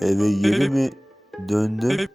Eve geri mi döndün?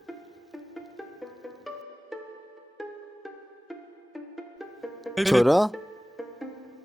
Çara?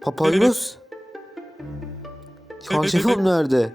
Papyrus? Çarşafım nerede?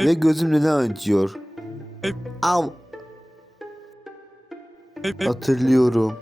Ve gözüm neden acıyor? Av! Hatırlıyorum.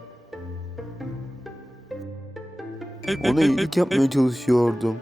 Ona iyilik yapmaya çalışıyordum.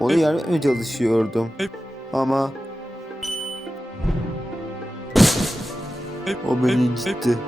Ona yardım çalışıyordum. Ama o beni incitti.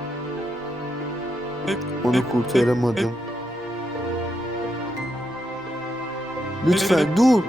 Onu kurtaramadım. Lütfen dur.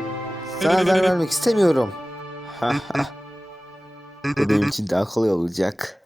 Sana zarar vermek istemiyorum. Bu benim için daha kolay olacak.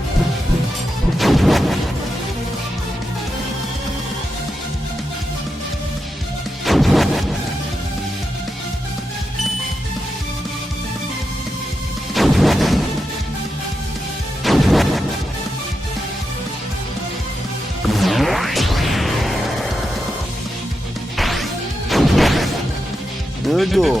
Nerede o?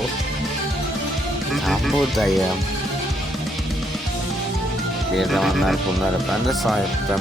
Ben buradayım. Bir zamanlar bunları ben de sahiptim.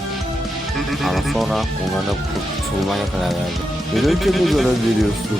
Ama sonra onları kurtulmaya karar verdim. Neden kendine zarar veriyorsun?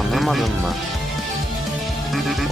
Anlamadın mı?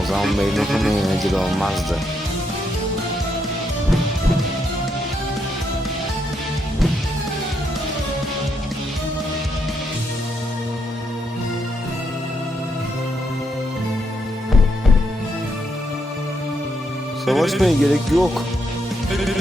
O zaman benim okum eğlenceli olmazdı. Savaşmaya gerek yok.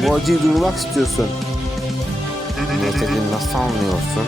Bu acıyı durmak istiyorsun. Ne istediğini nasıl anlıyorsun?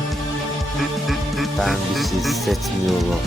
Ben bir şey hissetmiyorum.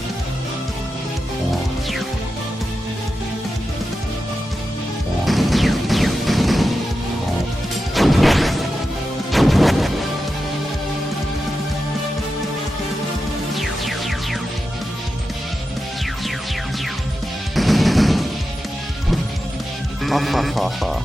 Ha ha ha ha.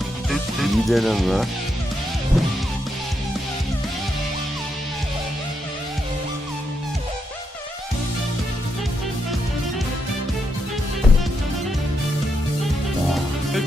İyi deneme.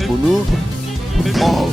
Bunu al.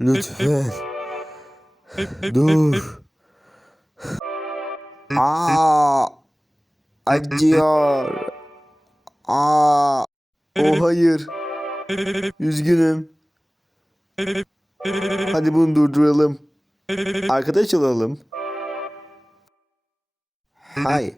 Lütfen. Dur. Aa, acıyor. Aa, Oh hayır. Üzgünüm. Hadi bunu durduralım. Arkadaş olalım. hay.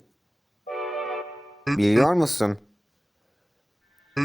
Biliyor musun?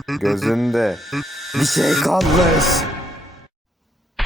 Gözünde bir şey kalmış.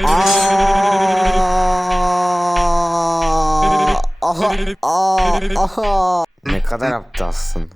Aa! Aha, aa, aha. Ne kadar aptalsın.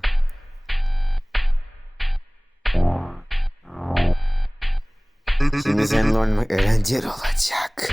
Şimdi seninle oynamak eğlenceli olacak.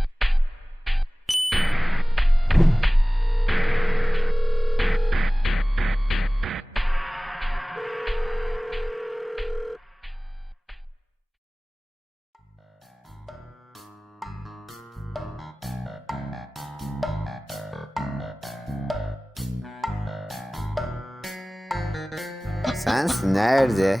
Sensin nerede?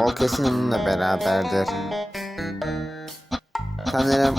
O kesin onunla beraberdir. Sanırım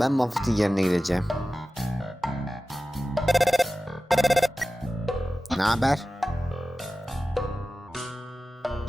ben Muffet'in yerine gideceğim. Ne haber?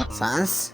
Sans?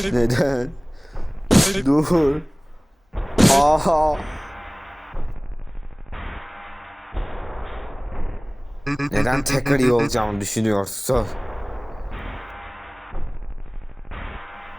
Neden? Dur. Aa. Neden tekrar iyi olacağımı düşünüyorsun?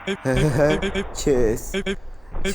Herkes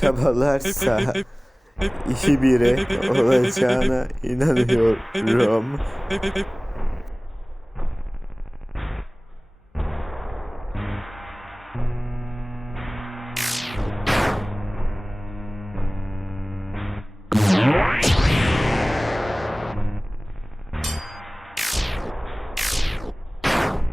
çabalarsa iyi biri olacağına inanıyorum.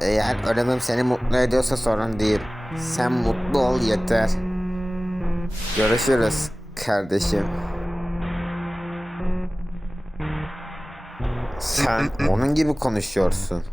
Eğer ölümüm seni mutlu ediyorsa sorun değil. Sen mutlu ol yeter. Görüşürüz kardeşim. Sen onun gibi konuşuyorsun.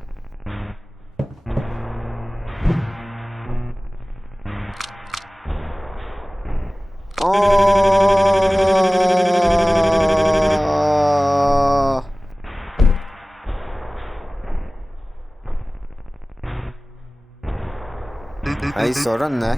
Hayır sorun ne?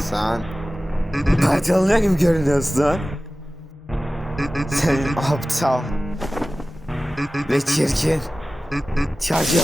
Sen Parçalanıyor gibi görünüyorsun. Sen aptal ve çirkin Çocuğum.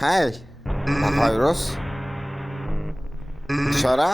Hey Papyrus Dışarı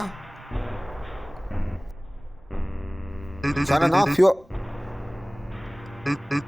Dışarı ne yapıyor?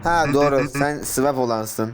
Ha doğru sen swap olansın.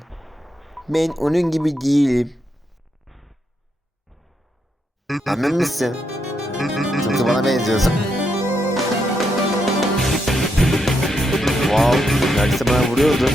Ben onun gibi değilim. Emin misin? Tıpkı bana benziyorsun Wow, neredeyse bana vuruyordu.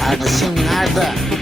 Kardeşim nerede?